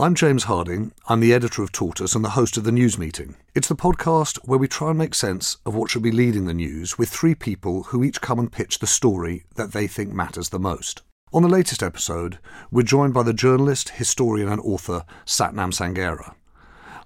I'm James Harding. I'm the editor of Tortoise and the host of the News Meeting. It's the podcast where we try and make sense of what should be leading the news with three people who each come and pitch the story that they think matters the most. On the latest episode, we're joined by the journalist, historian, and author Sathnam Sanghera.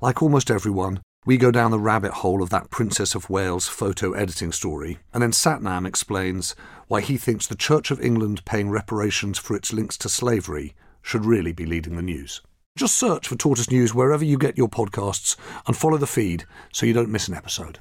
Like almost everyone, we go down the rabbit hole of that Princess of Wales photo editing story, and then Sathnam explains why he thinks the Church of England paying reparations for its links to slavery should really be leading the news. Just search for Tortoise News wherever you get your podcasts and follow the feed so you don't miss an episode.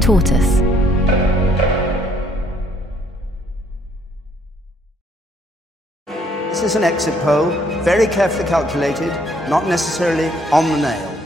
Tortoise. This is an exit poll, very carefully calculated, not necessarily on the nail.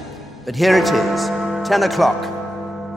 But here it is, 10 o'clock.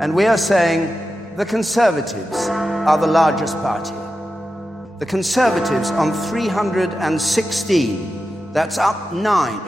And we are saying the Conservatives are the largest party. The Conservatives on 316. That's up nine.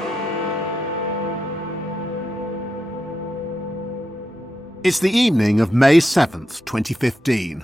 It's the evening of May 7th, 2015.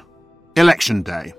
Election day.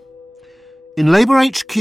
In Labour HQ,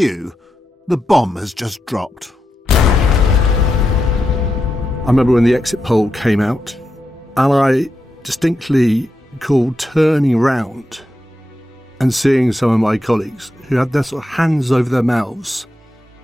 the bomb has just dropped. I remember when the exit poll came out, and I distinctly called turning around and seeing some of my colleagues who had their sort of hands over their mouths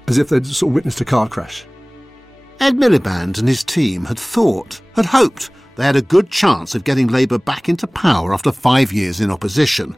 as if they'd sort of witnessed a car crash. Ed Miliband and his team had thought, had hoped, they had a good chance of getting Labour back into power after five years in opposition.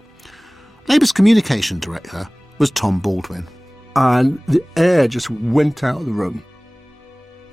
Labour's communication director was Tom Baldwin. And the air just went out of the room.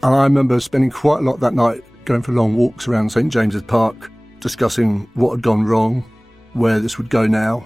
And I remember spending quite a lot that night going for long walks around St James's Park, discussing what had gone wrong, where this would go now.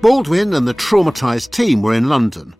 Baldwin and the traumatised team were in London.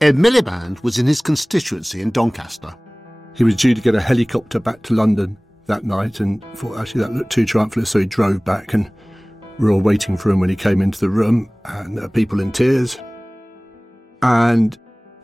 Ed Miliband was in his constituency in Doncaster. He was due to get a helicopter back to London that night and thought actually that looked too triumphant, so he drove back and we were all waiting for him when he came into the room and there were people in tears. And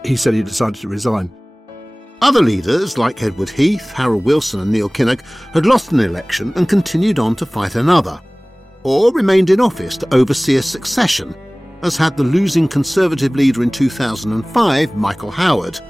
he said he decided to resign. Other leaders, like Edward Heath, Harold Wilson, and Neil Kinnock, had lost an election and continued on to fight another, or remained in office to oversee a succession, as had the losing Conservative leader in 2005, Michael Howard.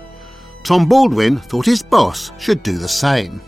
Tom Baldwin thought his boss should do the same.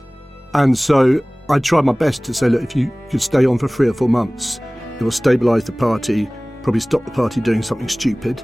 And so I tried my best to say, look, if you could stay on for three or four months, it will stabilise the party, probably stop the party doing something stupid.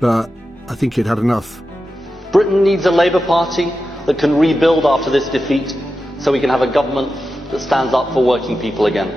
But I think he'd had enough. Britain needs a Labour Party that can rebuild after this defeat so we can have a government that stands up for working people again.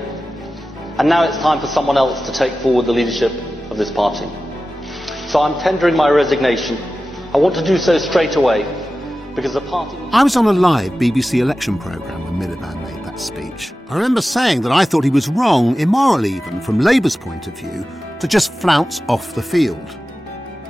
And now it's time for someone else to take forward the leadership of this party. So I'm tendering my resignation. I want to do so straight away because the party. I was on a live BBC election programme when Miliband made that speech. I remember saying that I thought he was wrong, immoral even, from Labour's point of view, to just flounce off the field.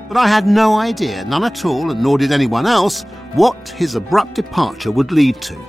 But I had no idea, none at all, and nor did anyone else, what his abrupt departure would lead to.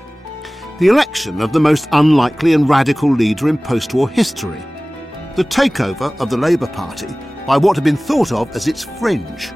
The election of the most unlikely and radical leader in post war history. The takeover of the Labour Party by what had been thought of as its fringe.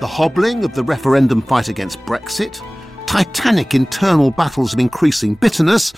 The hobbling of the referendum fight against Brexit. Titanic internal battles of increasing bitterness.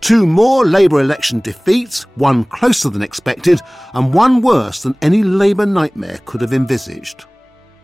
Two more Labour election defeats, one closer than expected, and one worse than any Labour nightmare could have envisaged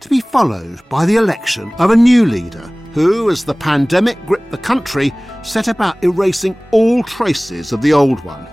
to be followed by the election of a new leader who, as the pandemic gripped the country, set about erasing all traces of the old one.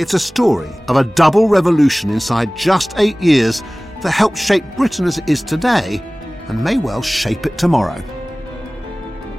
It's a story of a double revolution inside just eight years that helped shape Britain as it is today and may well shape it tomorrow.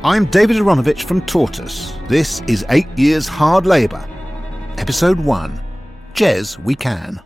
I'm David Aaronovitch from Tortoise. This is Eight Years Hard Labour. Episode 1 Jez We Can.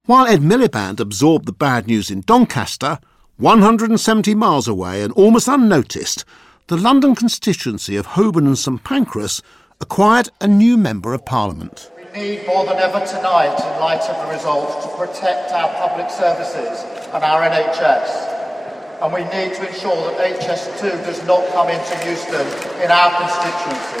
While Ed Miliband absorbed the bad news in Doncaster, 170 miles away and almost unnoticed, the London constituency of Holborn and St Pancras acquired a new Member of Parliament. We need more than ever tonight, in light of the result, to protect our public services and our NHS. And we need to ensure that HS2 does not come into Euston in our constituency.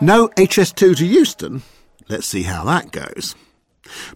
No HS2 to Euston? Let's see how that goes.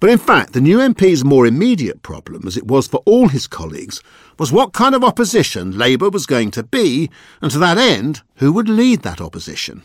But in fact, the new MP's more immediate problem, as it was for all his colleagues, was what kind of opposition Labour was going to be, and to that end, who would lead that opposition.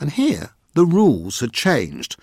And here, the rules had changed.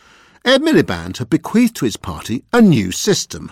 Ed Miliband had bequeathed to his party a new system.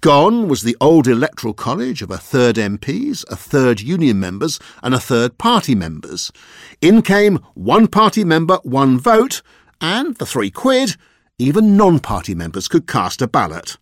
Gone was the old electoral college of a third MPs, a third union members, and a third party members. In came one party member, one vote, and the three quid, even non party members could cast a ballot.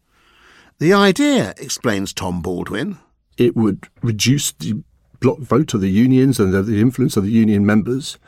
The idea, explains Tom Baldwin, it would reduce the block vote of the unions and the influence of the union members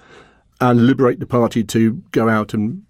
and liberate the party to go out and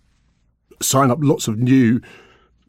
sign up lots of new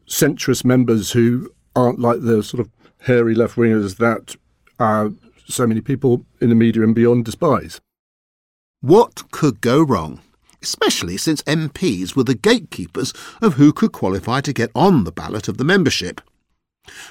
centrist members who aren't like the sort of hairy left wingers that uh, so many people in the media and beyond despise. What could go wrong? Especially since MPs were the gatekeepers of who could qualify to get on the ballot of the membership.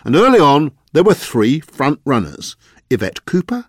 And early on, there were three front runners Yvette Cooper,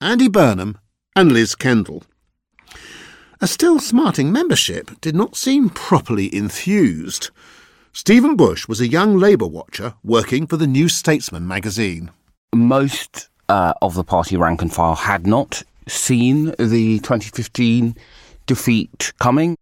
Andy Burnham, and Liz Kendall. A still smarting membership did not seem properly enthused. Stephen Bush was a young Labour watcher working for the New Statesman magazine. Most uh, of the party rank and file had not seen the 2015 defeat coming.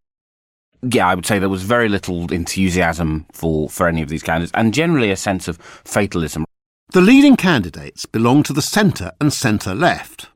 Yeah, I would say there was very little enthusiasm for, for any of these candidates, and generally a sense of fatalism. The leading candidates belonged to the centre and centre left.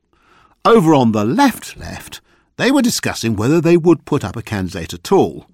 Over on the left left, they were discussing whether they would put up a candidate at all.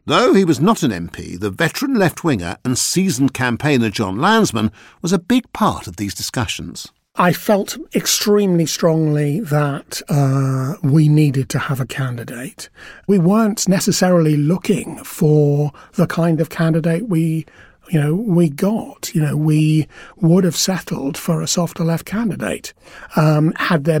Though he was not an MP, the veteran left winger and seasoned campaigner Jon Lansman was a big part of these discussions. I felt extremely strongly that uh, we needed to have a candidate. We weren't necessarily looking for the kind of candidate we you know, we got. You know, we would have settled for a softer left candidate um, had there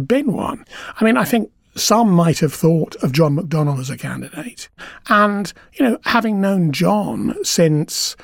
been one. I mean, I think some might have thought of John McDonnell as a candidate. And, you know, having known John since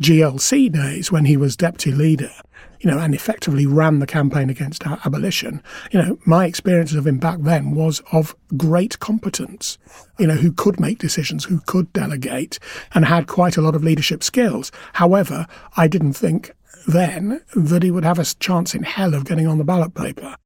GLC days when he was deputy leader, you know, and effectively ran the campaign against abolition, you know, my experience of him back then was of great competence, you know, who could make decisions, who could delegate, and had quite a lot of leadership skills. However, I didn't think then that he would have a chance in hell of getting on the ballot paper.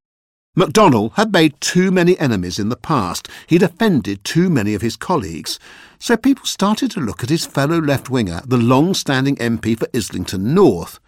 McDonnell had made too many enemies in the past. He'd offended too many of his colleagues. So people started to look at his fellow left winger, the long standing MP for Islington North.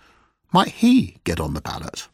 Might he get on the ballot?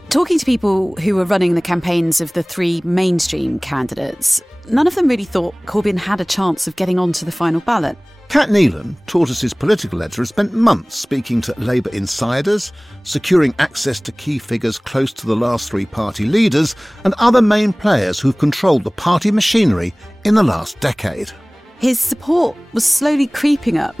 Talking to people who were running the campaigns of the three mainstream candidates, none of them really thought Corbyn had a chance of getting onto the final ballot. Cat Neilan, Tortoise's political editor, has spent months speaking to Labour insiders, securing access to key figures close to the last three party leaders, and other main players who've controlled the party machinery in the last decade. His support was slowly creeping up,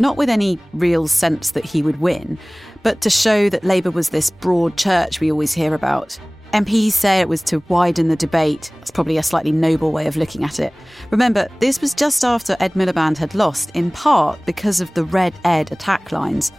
not with any real sense that he would win, but to show that Labour was this broad church we always hear about. MPs say it was to widen the debate. That's probably a slightly noble way of looking at it. Remember, this was just after Ed Miliband had lost, in part because of the Red Ed attack lines.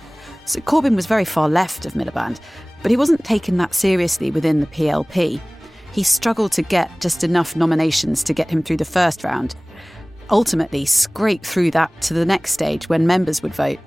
So Corbyn was very far left of Miliband, but he wasn't taken that seriously within the PLP. He struggled to get just enough nominations to get him through the first round. Ultimately, scraped through that to the next stage when members would vote.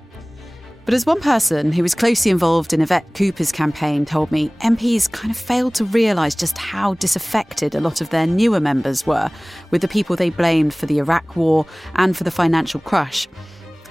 But as one person who was closely involved in Yvette Cooper's campaign told me, MPs kind of failed to realise just how disaffected a lot of their newer members were with the people they blamed for the Iraq war and for the financial crush.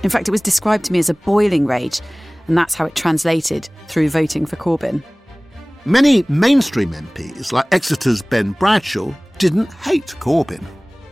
In fact, it was described to me as a boiling rage, and that's how it translated through voting for Corbyn. Many mainstream MPs, like Exeter's Ben Bradshaw, didn't hate Corbyn.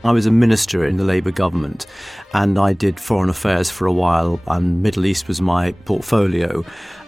I was a minister in the Labour government and I did foreign affairs for a while, and Middle East was my portfolio.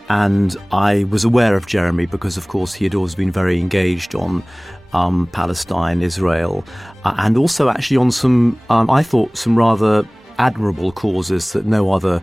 And I was aware of Jeremy because, of course, he had always been very engaged on um, Palestine, Israel, uh, and also actually on some, um, I thought, some rather admirable causes that no other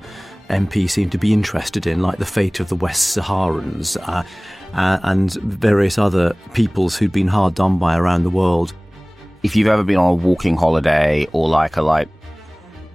MP seemed to be interested in, like the fate of the West Saharans uh, uh, and various other peoples who'd been hard done by around the world if you've ever been on a walking holiday or like a like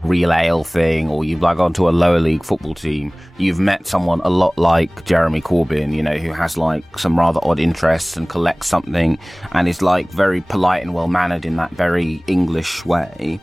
real ale thing or you've like gone to a lower league football team, you've met someone a lot like Jeremy Corbyn, you know, who has like some rather odd interests and collects something and is like very polite and well mannered in that very English way.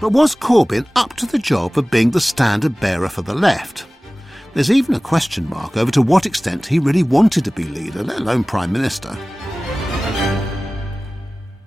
But was Corbyn up to the job of being the standard bearer for the left? There's even a question mark over to what extent he really wanted to be leader, let alone Prime Minister.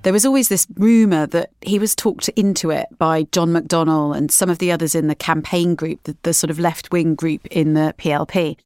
There was always this rumour that he was talked into it by John McDonnell and some of the others in the campaign group, the, the sort of left wing group in the PLP,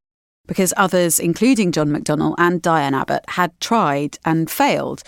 because others, including John McDonnell and Diane Abbott, had tried and failed.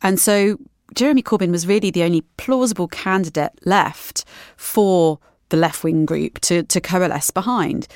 And so Jeremy Corbyn was really the only plausible candidate left for the left wing group to, to coalesce behind.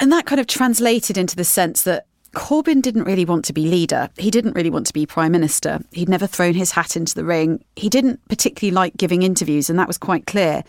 And that kind of translated into the sense that Corbyn didn't really want to be leader. He didn't really want to be prime minister. He'd never thrown his hat into the ring. He didn't particularly like giving interviews, and that was quite clear.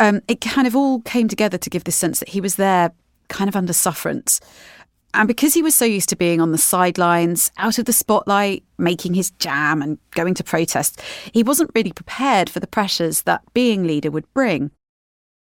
Um, it kind of all came together to give this sense that he was there kind of under sufferance. And because he was so used to being on the sidelines, out of the spotlight, making his jam and going to protest, he wasn't really prepared for the pressures that being leader would bring.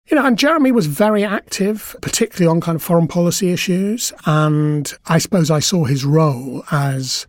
You know, and Jeremy was very active, particularly on kind of foreign policy issues. And I suppose I saw his role as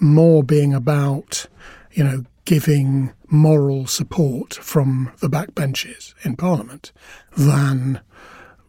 more being about, you know, giving moral support from the backbenches in Parliament than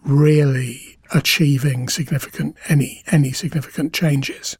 really achieving significant any any significant changes.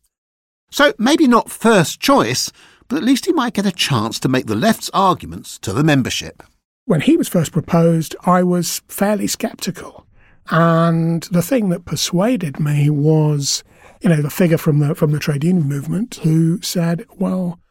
So maybe not first choice, but at least he might get a chance to make the left's arguments to the membership. When he was first proposed, I was fairly sceptical. And the thing that persuaded me was, you know, the figure from the from the trade union movement who said, well,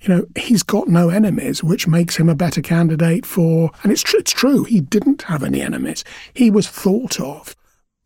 you know, he's got no enemies, which makes him a better candidate for. And it's, tr- it's true, he didn't have any enemies. He was thought of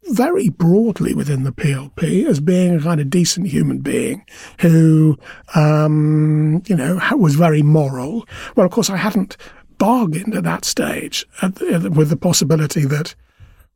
very broadly within the PLP as being a kind of decent human being who, um, you know, was very moral. Well, of course, I hadn't bargained at that stage at the, with the possibility that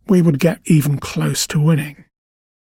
we would get even close to winning.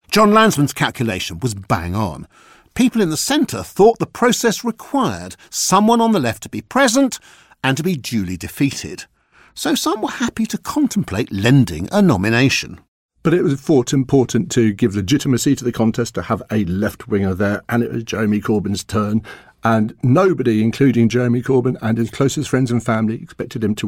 Jon Lansman's calculation was bang on. People in the centre thought the process required someone on the left to be present and to be duly defeated. So some were happy to contemplate lending a nomination. But it was thought important to give legitimacy to the contest to have a left winger there, and it was Jeremy Corbyn's turn and nobody, including Jeremy Corbyn and his closest friends and family, expected him to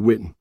win.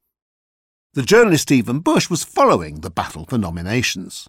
The journalist Stephen Bush was following the battle for nominations.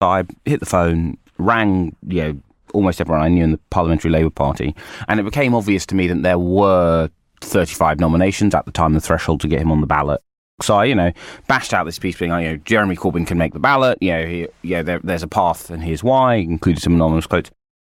I hit the phone, rang, you know, almost everyone I knew in the Parliamentary Labour Party, and it became obvious to me that there were 35 nominations at the time, the threshold to get him on the ballot. So I, you know, bashed out this piece being, you know, Jeremy Corbyn can make the ballot. You know, he, you know there, there's a path, and here's why. Included some anonymous quotes.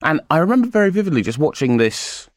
And I remember very vividly just watching this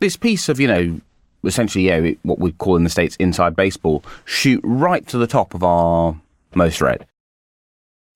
this piece of, you know, essentially, yeah, what we call in the States inside baseball, shoot right to the top of our most read.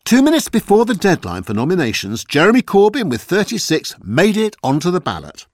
Two minutes before the deadline for nominations, Jeremy Corbyn, with 36, made it onto the ballot.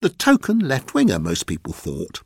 The token left winger, most people thought.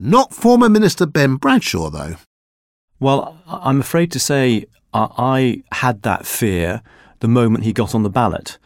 Not former Minister Ben Bradshaw, though. Well, I'm afraid to say I had that fear the moment he got on the ballot.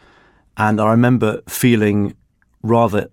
And I remember feeling rather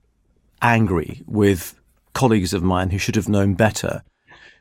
angry with colleagues of mine who should have known better,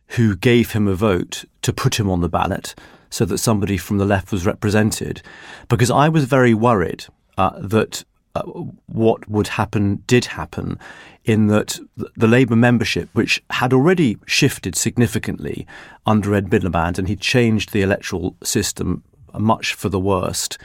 who gave him a vote to put him on the ballot so that somebody from the left was represented, because I was very worried uh, that uh, what would happen did happen in that the Labour membership, which had already shifted significantly under Ed Miliband, and he changed the electoral system much for the worst.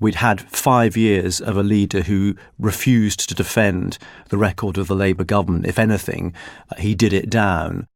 We'd had five years of a leader who refused to defend the record of the Labour government. If anything, uh, he did it down.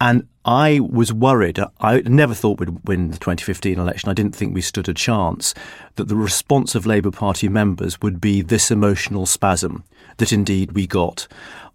And I was worried. I never thought we'd win the 2015 election. I didn't think we stood a chance that the response of Labour Party members would be this emotional spasm that indeed we got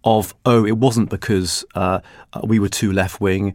of, oh, it wasn't because uh, we were too left wing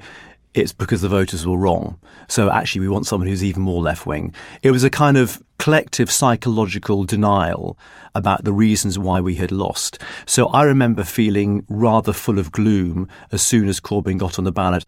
it's because the voters were wrong. So actually, we want someone who's even more left wing. It was a kind of collective psychological denial about the reasons why we had lost. So I remember feeling rather full of gloom as soon as Corbyn got on the ballot.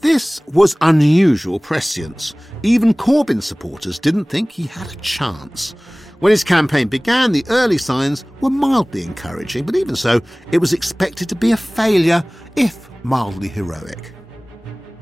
This was unusual prescience. Even Corbyn supporters didn't think he had a chance. When his campaign began, the early signs were mildly encouraging, but even so, it was expected to be a failure, if mildly heroic.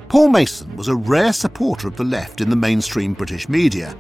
Paul Mason was a rare supporter of the left in the mainstream British media.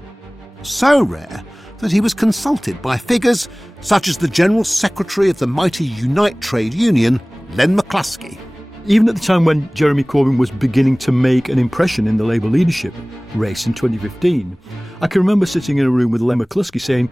So rare that he was consulted by figures such as the General Secretary of the mighty Unite Trade Union, Len McCluskey. even at the time when Jeremy Corbyn was beginning to make an impression in the Labour leadership race in 2015, I can remember sitting in a room with Len McCluskey saying,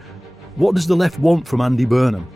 What does the left want from Andy Burnham?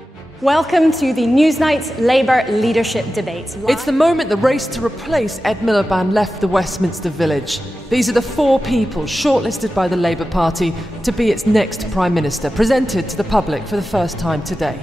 Welcome to the Newsnight Labour leadership debate. It's the moment the race to replace Ed Miliband left the Westminster Village. These are the four people shortlisted by the Labour Party to be its next Prime Minister, presented to the public for the first time today.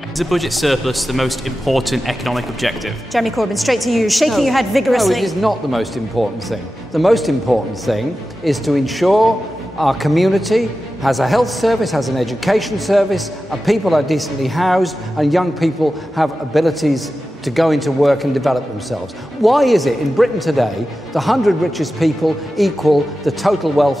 Is a budget surplus the most important economic objective? Jeremy Corbyn, straight to you, shaking no, your head vigorously. No, it is not the most important thing. The most important thing is to ensure our community has a health service, has an education service, and people are decently housed, and young people have abilities to go into work and develop themselves. Why is it in Britain today the 100 richest people equal the total wealth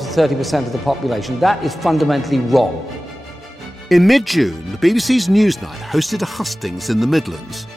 of 30% of the population? That is fundamentally wrong. In mid June, the BBC's Newsnight hosted a hustings in the Midlands.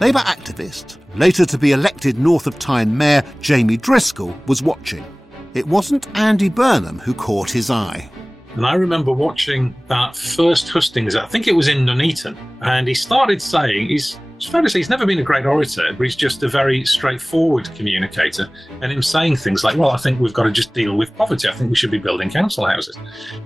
Labour activist, later to be elected North of Tyne Mayor Jamie Driscoll, was watching. It wasn't Andy Burnham who caught his eye. And I remember watching that first hustings, I think it was in Nuneaton, and he started saying he's it's fair to say he's never been a great orator, but he's just a very straightforward communicator. And him saying things like, well, I think we've got to just deal with poverty. I think we should be building council houses.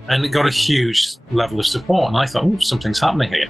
And it got a huge level of support. And I thought, oh, something's happening here.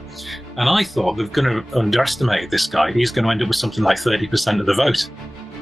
And I thought they're going to underestimate this guy. He's going to end up with something like 30% of the vote.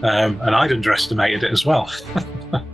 Um, and I'd underestimated it as well.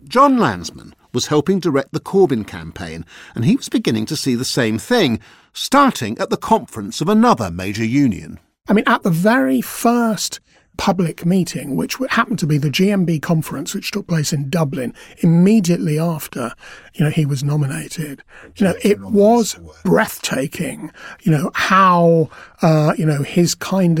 Jon Lansman was helping direct the Corbyn campaign, and he was beginning to see the same thing, starting at the conference of another major union. I mean, at the very first public meeting, which happened to be the GMB conference, which took place in Dublin immediately after, you know, he was nominated. You know, it was breathtaking, you know, how, uh, you know, his kind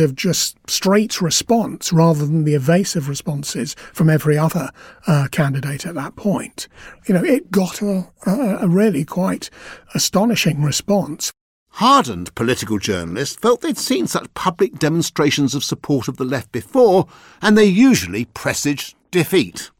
of just straight response rather than the evasive responses from every other uh, candidate at that point. You know, it got a, a really quite astonishing response. Hardened political journalists felt they'd seen such public demonstrations of support of the left before, and they usually presaged defeat.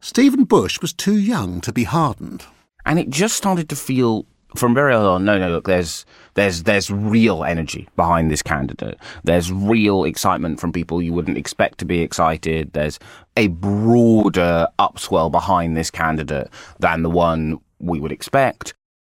Stephen Bush was too young to be hardened. And it just started to feel from very early on, no, no, look, there's there's there's real energy behind this candidate. There's real excitement from people you wouldn't expect to be excited. There's a broader upswell behind this candidate than the one we would expect.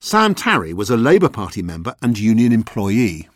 Sam Tarry was a Labour Party member and union employee.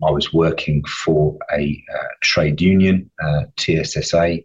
I was working for a uh, trade union, uh, TSSA,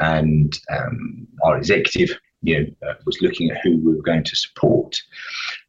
and um, our executive you know, uh, was looking at who we were going to support.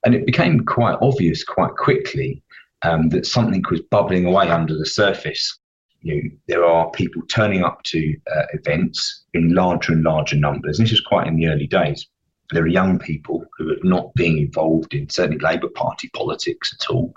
And it became quite obvious quite quickly um, that something was bubbling away under the surface. You know, there are people turning up to uh, events in larger and larger numbers. And this was quite in the early days there are young people who are not being involved in certainly Labour Party politics at all,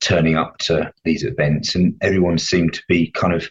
turning up to these events, and everyone seemed to be kind of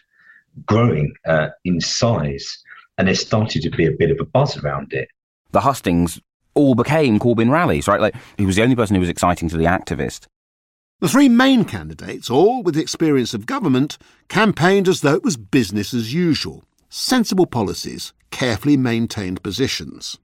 growing uh, in size, and there started to be a bit of a buzz around it. The hustings all became Corbyn rallies, right? Like he was the only person who was exciting to the activist. The three main candidates, all with experience of government, campaigned as though it was business as usual. Sensible policies, carefully maintained positions.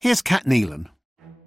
Here's Cat Neilan.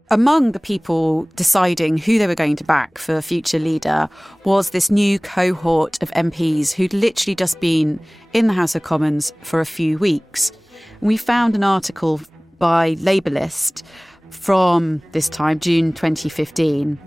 Among the people deciding who they were going to back for future leader was this new cohort of MPs who'd literally just been in the House of Commons for a few weeks. We found an article by Labourlist from this time, June 2015,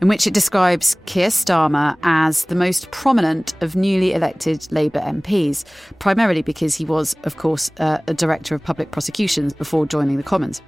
in which it describes Keir Starmer as the most prominent of newly elected Labour MPs, primarily because he was, of course, uh, a director of public prosecutions before joining the Commons.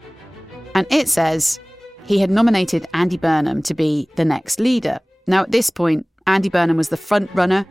And it says he had nominated Andy Burnham to be the next leader. Now, at this point, Andy Burnham was the front runner.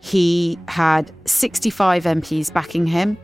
He had 65 MPs backing him.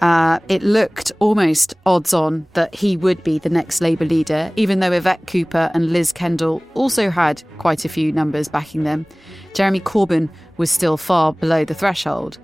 Uh, it looked almost odds on that he would be the next Labour leader, even though Yvette Cooper and Liz Kendall also had quite a few numbers backing them. Jeremy Corbyn was still far below the threshold.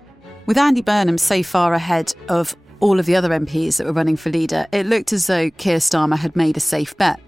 With Andy Burnham so far ahead of all of the other MPs that were running for leader, it looked as though Keir Starmer had made a safe bet,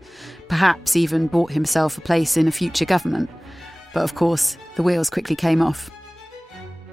perhaps even bought himself a place in a future government. But of course, the wheels quickly came off.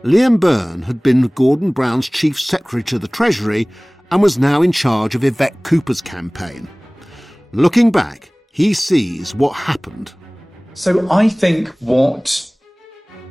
Liam Byrne had been Gordon Brown's chief secretary to the Treasury and was now in charge of Yvette Cooper's campaign. Looking back, he sees what happened. So I think what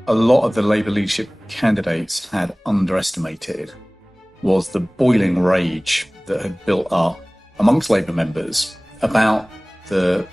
a lot of the Labour leadership candidates had underestimated was the boiling rage that had built up amongst Labour members about the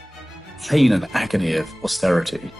pain and agony of austerity.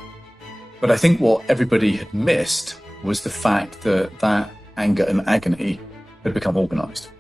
But I think what everybody had missed was the fact that that anger and agony had become organised.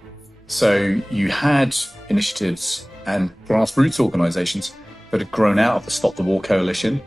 So you had initiatives and grassroots organisations that had grown out of the Stop the War coalition,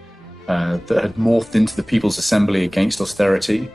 uh, that had morphed into the People's Assembly Against Austerity,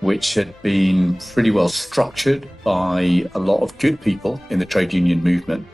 which had been pretty well structured by a lot of good people in the trade union movement.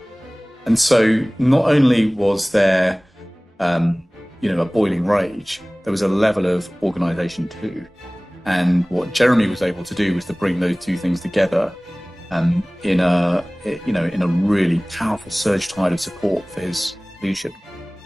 And so not only was there, um, you know, a boiling rage, there was a level of organisation too. And what Jeremy was able to do was to bring those two things together um, in a, you know, in a really powerful surge tide of support for his leadership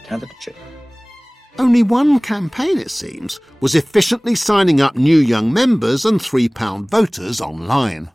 candidature. Only one campaign, it seems, was efficiently signing up new young members and £3 voters online.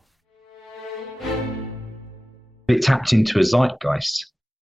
It tapped into a zeitgeist.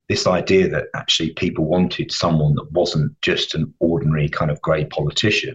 This idea that actually people wanted someone that wasn't just an ordinary kind of grey politician,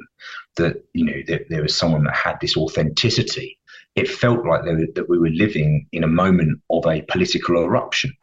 that you know that there was someone that had this authenticity. It felt like that we were living in a moment of a political eruption.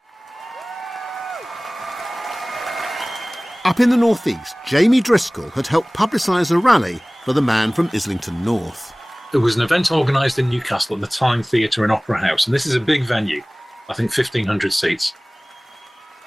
Up in the northeast, Jamie Driscoll had helped publicise a rally for the man from Islington North. There was an event organised in Newcastle at the Tyne Theatre and Opera House, and this is a big venue, I think 1,500 seats.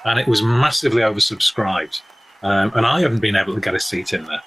And it was massively oversubscribed, um, and I haven't been able to get a seat in there.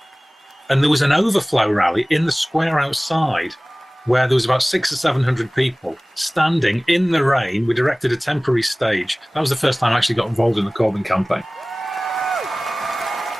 And there was an overflow rally in the square outside where there was about six or seven hundred people standing in the rain. We directed a temporary stage. That was the first time I actually got involved in the Corbyn campaign.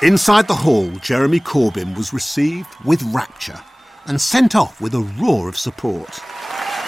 Inside the hall, Jeremy Corbyn was received with rapture and sent off with a roar of support.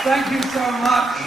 Thank you so much.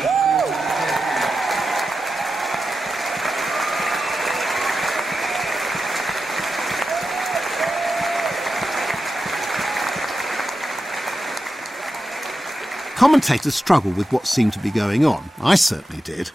Commentators struggle with what seemed to be going on. I certainly did.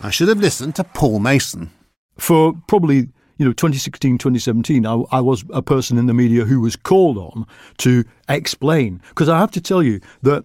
I should have listened to Paul Mason. For probably you know, 2016, 2017, I, I, was a person in the media who was called on to explain. Because I have to tell you that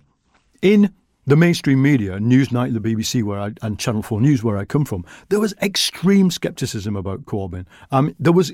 in the mainstream media, Newsnight, the BBC, where I, and Channel 4 News, where I come from, there was extreme scepticism about Corbyn. Um, there was,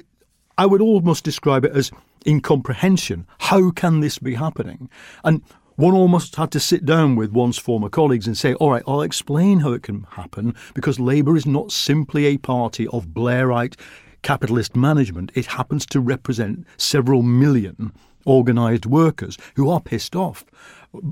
I would almost describe it as incomprehension. How can this be happening? And one almost had to sit down with one's former colleagues and say, all right, I'll explain how it can happen because Labour is not simply a party of Blairite capitalist management, it happens to represent several million organised workers who are pissed off.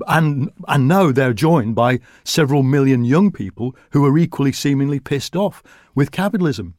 And, and now they're joined by several million young people who are equally seemingly pissed off with capitalism.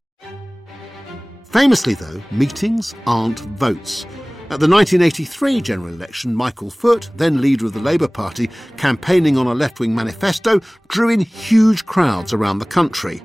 Famously, though, meetings aren't votes. At the 1983 general election, Michael Foot, then leader of the Labour Party, campaigning on a left wing manifesto, drew in huge crowds around the country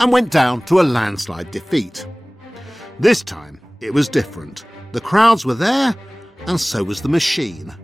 and went down to a landslide defeat. This time, it was different. The crowds were there, and so was the machine.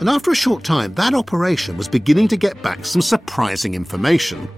And after a short time, that operation was beginning to get back some surprising information.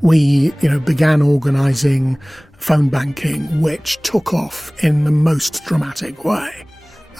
We, you know, began organising phone banking, which took off in the most dramatic way.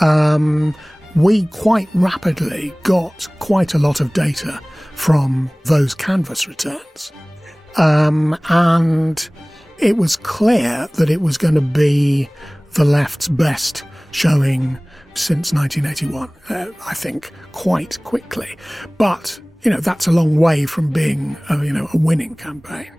Um, we quite rapidly got quite a lot of data from those canvas returns. Um, and it was clear that it was going to be the left's best showing since 1981, uh, I think, quite quickly. But, you know, that's a long way from being, a, you know, a winning campaign.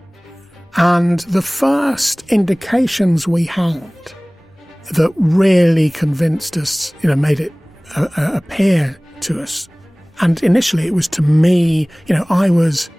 And the first indications we had that really convinced us, you know, made it uh, uh appear to us. And initially it was to me, you know, I was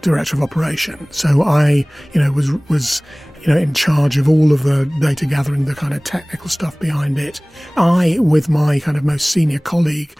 director of operation. So I, you know, was was you know in charge of all of the data gathering, the kind of technical stuff behind it. I, with my kind of most senior colleague,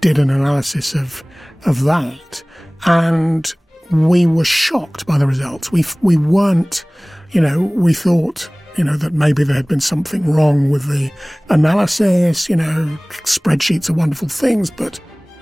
did an analysis of of that, and we were shocked by the results. We we weren't, you know, we thought you know, that maybe there had been something wrong with the analysis. You know, spreadsheets are wonderful things, but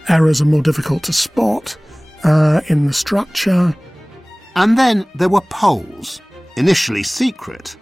errors are more difficult to spot uh, in the structure. And then there were polls, initially secret.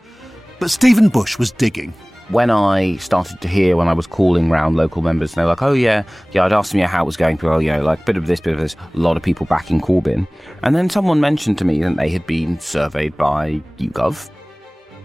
But Stephen Bush was digging, when I started to hear when I was calling round local members, and they're like, "Oh yeah, yeah," I'd ask them yeah, how it was going. Well, you know, like bit of this, bit of this. A lot of people backing Corbyn, and then someone mentioned to me that they had been surveyed by YouGov,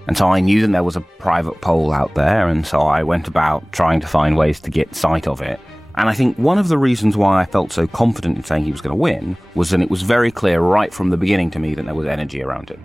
and so I knew that there was a private poll out there, and so I went about trying to find ways to get sight of it. And I think one of the reasons why I felt so confident in saying he was going to win was that it was very clear right from the beginning to me that there was energy around him.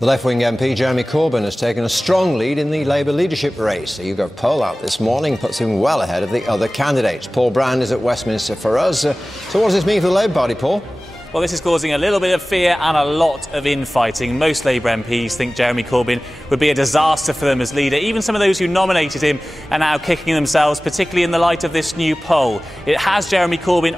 The left wing MP Jeremy Corbyn has taken a strong lead in the Labour leadership race. A YouGov poll out this morning puts him well ahead of the other candidates. Paul Brand is at Westminster for us. Uh, so, what does this mean for the Labour Party, Paul? Well, this is causing a little bit of fear and a lot of infighting. Most Labour MPs think Jeremy Corbyn would be a disaster for them as leader. Even some of those who nominated him are now kicking themselves, particularly in the light of this new poll. It has Jeremy Corbyn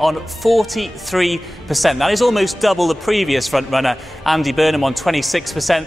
on 43%. That is almost double the previous frontrunner, Andy Burnham, on 26%.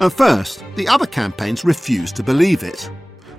At first, the other campaigns refused to believe it.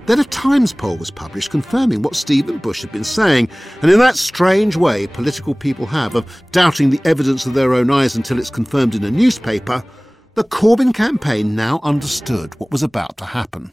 Then a Times poll was published confirming what Stephen Bush had been saying, and in that strange way political people have of doubting the evidence of their own eyes until it's confirmed in a newspaper, the Corbyn campaign now understood what was about to happen.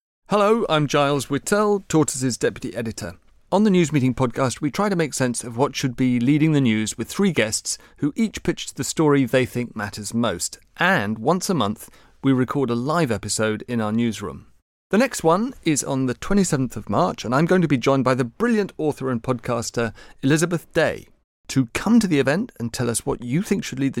Hello, I'm Giles Whittell, Tortoise's deputy editor. On the News Meeting podcast, we try to make sense of what should be leading the news with three guests who each pitch the story they think matters most. And once a month, we record a live episode in our newsroom. The next one is on the 27th of March, and I'm going to be joined by the brilliant author and podcaster Elizabeth Day. To come to the event and tell us what you think should lead the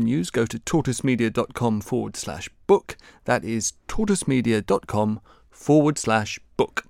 news, go to tortoisemedia.com forward slash book. That is tortoisemedia.com forward slash book.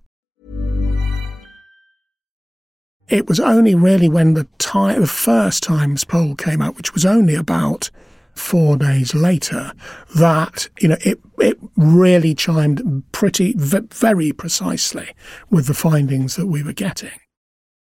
It was only really when the time, the first Times poll came out, which was only about four days later, that you know it it really chimed pretty very precisely with the findings that we were getting.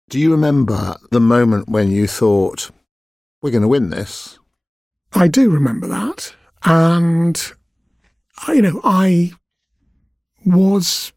Do you remember the moment when you thought we're going to win this? I do remember that, and you know I was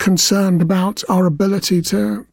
concerned about our ability to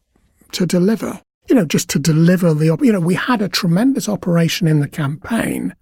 to deliver. You know, just to deliver the, you know, we had a tremendous operation in the campaign,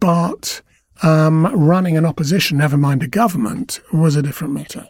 but um, running an opposition, never mind a government, was a different matter.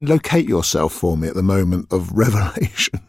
Locate yourself for me at the moment of revelation.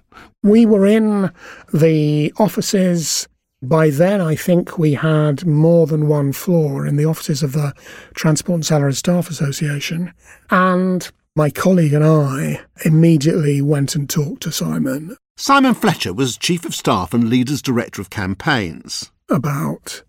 We were in the offices. By then, I think we had more than one floor in the offices of the Transport and Salary Staff Association. And my colleague and I immediately went and talked to Simon. Simon Fletcher was Chief of Staff and Leaders Director of Campaigns. About,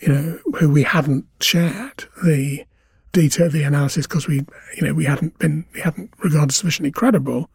you know, who we hadn't shared the detail of the analysis because we, you know, we hadn't been, we hadn't regarded sufficiently credible.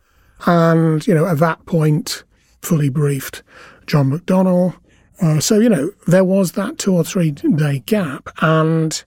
And, you know, at that point, fully briefed John McDonnell. Uh, so, you know, there was that two or three day gap. And,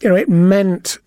you know, it meant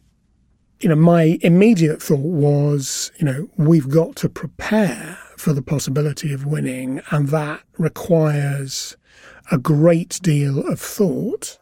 you know, my immediate thought was, you know, we've got to prepare for the possibility of winning, and that requires a great deal of thought.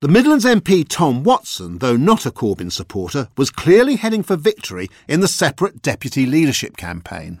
The Midlands MP Tom Watson, though not a Corbyn supporter, was clearly heading for victory in the separate deputy leadership campaign.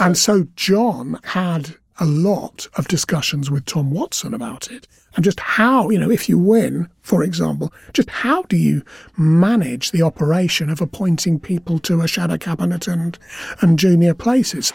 And so John had a lot of discussions with Tom Watson about it and just how, you know, if you win, for example, just how do you manage the operation of appointing people to a shadow cabinet and, and junior places?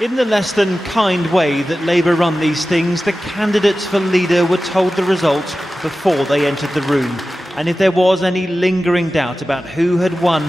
In the less than kind way that Labour run these things, the candidates for leader were told the results before they entered the room. And if there was any lingering doubt about who had won,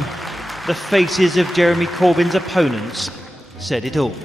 the faces of Jeremy Corbyn's opponents said it all.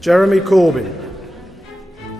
Jeremy Corbyn,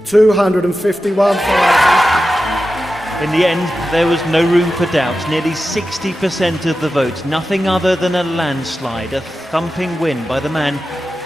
251,000. In the end, there was no room for doubt. Nearly 60% of the vote, nothing other than a landslide, a thumping win by the man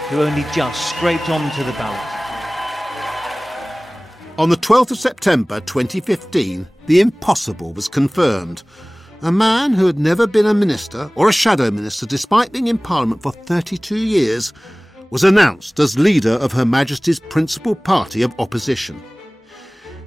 who only just scraped onto the ballot. On the 12th of September 2015, the impossible was confirmed. A man who had never been a minister or a shadow minister, despite being in Parliament for 32 years, was announced as leader of Her Majesty's principal party of opposition.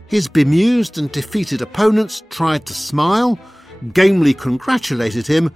His bemused and defeated opponents tried to smile, gamely congratulated him,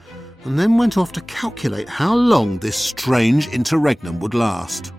and then went off to calculate how long this strange interregnum would last.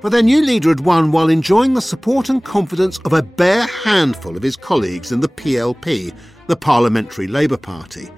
But their new leader had won while enjoying the support and confidence of a bare handful of his colleagues in the PLP, the Parliamentary Labour Party.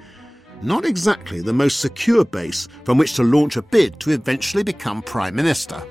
Not exactly the most secure base from which to launch a bid to eventually become Prime Minister.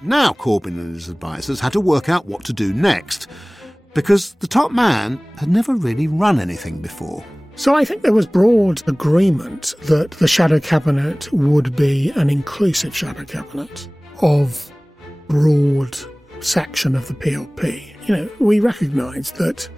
Now Corbyn and his advisers had to work out what to do next, because the top man had never really run anything before. So I think there was broad agreement that the shadow cabinet would be an inclusive shadow cabinet of broad section of the PLP. You know, we recognised that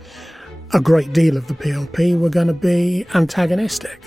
a great deal of the PLP were going to be antagonistic.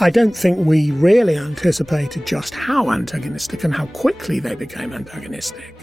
I don't think we really anticipated just how antagonistic and how quickly they became antagonistic.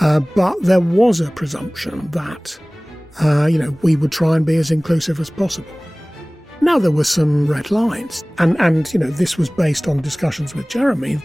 Uh, but there was a presumption that, uh, you know, we would try and be as inclusive as possible. Now there were some red lines, and, and you know, this was based on discussions with Jeremy.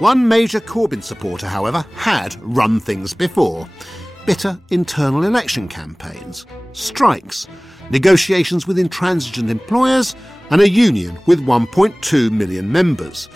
One major Corbyn supporter, however, had run things before bitter internal election campaigns, strikes, negotiations with intransigent employers, and a union with 1.2 million members.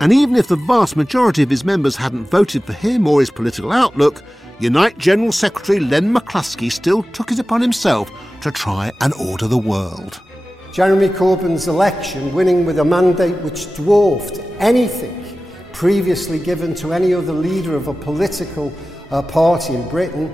And even if the vast majority of his members hadn't voted for him or his political outlook, Unite General Secretary Len McCluskey still took it upon himself to try and order the world. Jeremy Corbyn's election, winning with a mandate which dwarfed anything previously given to any other leader of a political uh, party in Britain,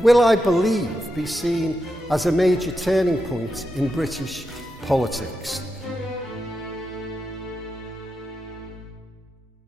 will, I believe, be seen as a major turning point in British politics.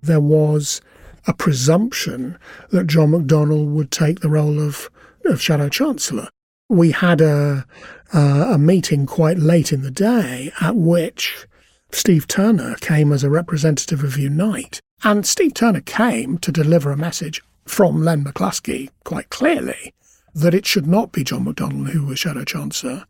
There was a presumption that John McDonnell would take the role of, of Shadow Chancellor. We had a, uh, a meeting quite late in the day at which Steve Turner came as a representative of Unite. And Steve Turner came to deliver a message from Len McCluskey quite clearly that it should not be John McDonnell who was Shadow Chancellor.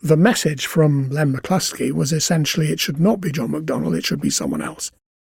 The message from Len McCluskey was essentially it should not be John McDonnell, it should be someone else.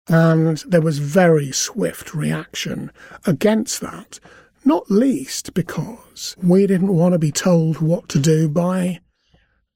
And there was very swift reaction against that, not least because we didn't want to be told what to do by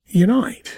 Unite,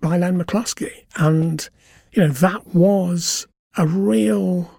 by Len McCluskey. And, you know, that was a real,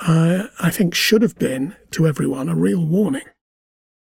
uh, I think, should have been to everyone a real warning.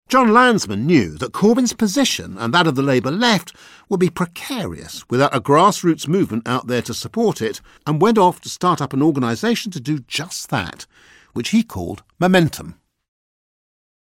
Jon Lansman knew that Corbyn's position and that of the Labour left would be precarious without a grassroots movement out there to support it, and went off to start up an organisation to do just that, which he called Momentum.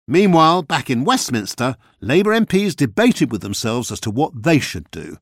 Meanwhile, back in Westminster, Labour MPs debated with themselves as to what they should do,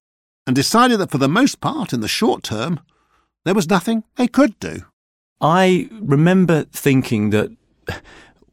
and decided that for the most part, in the short term, there was nothing they could do. I remember thinking that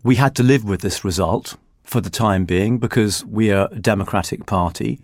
we had to live with this result for the time being because we are a democratic party,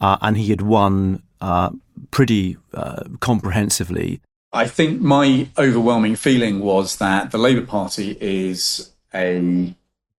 uh, and he had won uh, pretty uh, comprehensively. I think my overwhelming feeling was that the Labour Party is a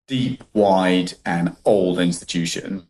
deep, wide, and old institution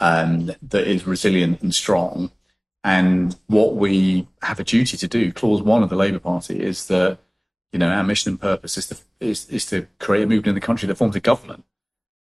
um, that is resilient and strong. And what we have a duty to do, clause one of the Labour Party, is that you know our mission and purpose is to is, is to create a movement in the country that forms a government.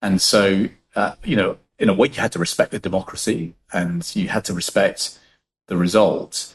And so, uh, you know, in a way, you had to respect the democracy and you had to respect the results.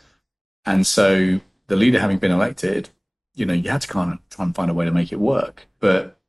And so, the leader having been elected, you know, you had to kind of try and find a way to make it work. But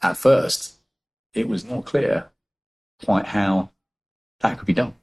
at first, it was not clear quite how that could be done.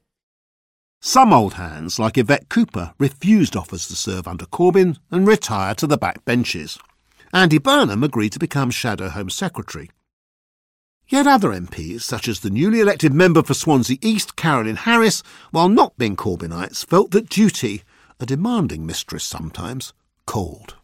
Some old hands, like Yvette Cooper, refused offers to serve under Corbyn and retired to the back benches. Andy Burnham agreed to become Shadow Home Secretary. Yet other MPs, such as the newly elected member for Swansea East, Carolyn Harris, while not being Corbynites, felt that duty, a demanding mistress sometimes, called.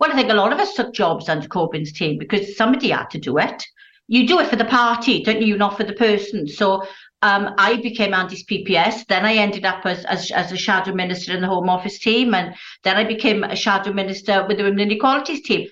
Well, I think a lot of us took jobs under Corbyn's team because somebody had to do it. You do it for the party, don't you? Not for the person. So um, I became Andy's PPS. Then I ended up as, as, as a shadow minister in the Home Office team, and then I became a shadow minister with the Women and Equalities team.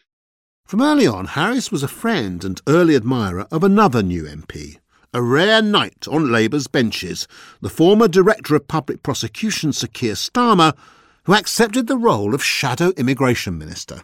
From early on, Harris was a friend and early admirer of another new MP, a rare knight on Labour's benches, the former Director of Public Prosecution Sir Keir Starmer, who accepted the role of Shadow Immigration Minister.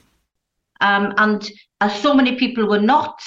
Um, and as so many people were not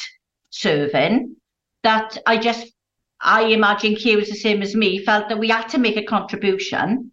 serving, that I just, I imagine Keir was the same as me, felt that we had to make a contribution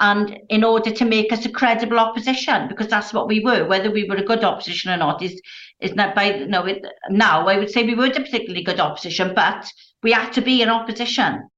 and in order to make us a credible opposition, because that's what we were, whether we were a good opposition or not is is not by no it, now I would say we weren't a particularly good opposition, but we had to be an opposition.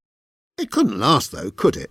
It couldn't last though, could it?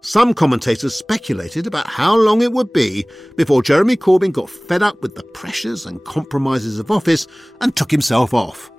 Some commentators speculated about how long it would be before Jeremy Corbyn got fed up with the pressures and compromises of office and took himself off.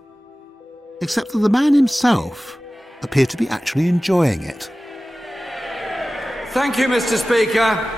Except that the man himself appeared to be actually enjoying it. Thank you, Mr. Speaker.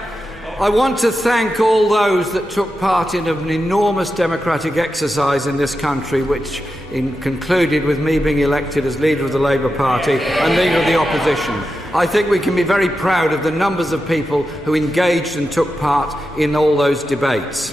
I want to thank all those that took part in an enormous democratic exercise in this country, which in, concluded with me being elected as leader of the Labour Party and leader of the opposition. I think we can be very proud of the numbers of people who engaged and took part in all those debates.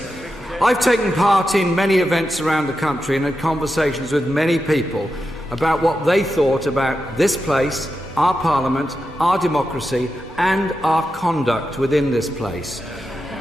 I've taken part in many events around the country and had conversations with many people about what they thought about this place, our Parliament, our democracy, and our conduct within this place.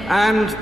And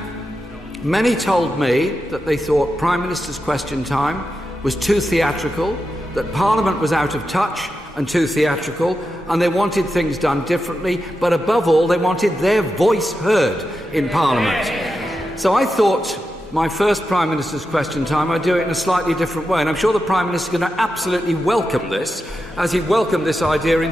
many told me that they thought Prime Minister's question time was too theatrical, that Parliament was out of touch and too theatrical, and they wanted things done differently, but above all, they wanted their voice heard in Parliament. So I thought my first Prime Minister's question time, I do it in a slightly different way. And I'm sure the Prime Minister is going to absolutely welcome this, as he welcomed this idea in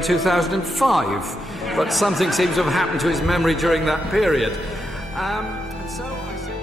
2005. But something seems to have happened to his memory during that period. Um,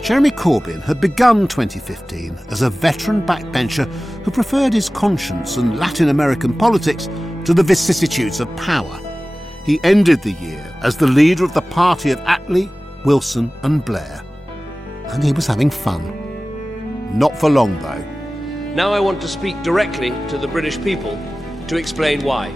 Jeremy Corbyn had begun 2015 as a veteran backbencher who preferred his conscience and Latin American politics to the vicissitudes of power. He ended the year as the leader of the party of Attlee, Wilson, and Blair and he was having fun. Not for long, though. Now I want to speak directly to the British people to explain why.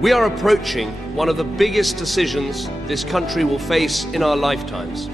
We are approaching one of the biggest decisions this country will face in our lifetimes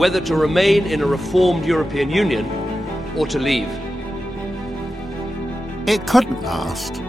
whether to remain in a reformed European Union or to leave. It couldn't last.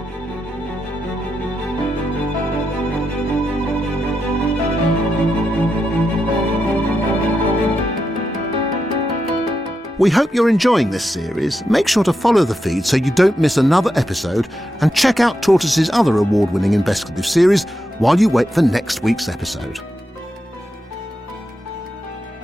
We hope you're enjoying this series. Make sure to follow the feed so you don't miss another episode and check out Tortoise's other award winning investigative series while you wait for next week's episode.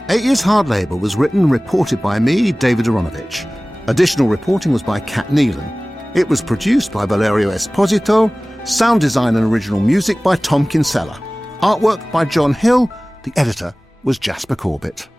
Eight Years Hard Labour was written and reported by me, David Aaronovitch. Additional reporting was by Cat Neilan. It was produced by Valerio Esposito, sound design and original music by Tom Kinsella, artwork by John Hill, the editor was Jasper Corbett.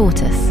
Tortoise.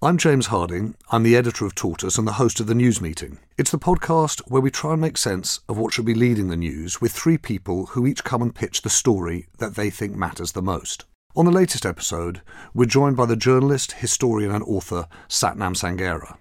I'm James Harding. I'm the editor of Tortoise and the host of the News Meeting. It's the podcast where we try and make sense of what should be leading the news with three people who each come and pitch the story that they think matters the most. On the latest episode, we're joined by the journalist, historian, and author Sathnam Sanghera.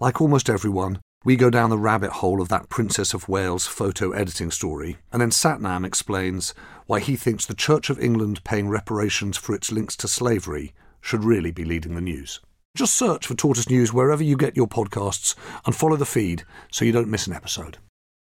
Like almost everyone, we go down the rabbit hole of that Princess of Wales photo editing story, and then Sathnam explains why he thinks the Church of England paying reparations for its links to slavery should really be leading the news. Just search for Tortoise News wherever you get your podcasts and follow the feed so you don't miss an episode.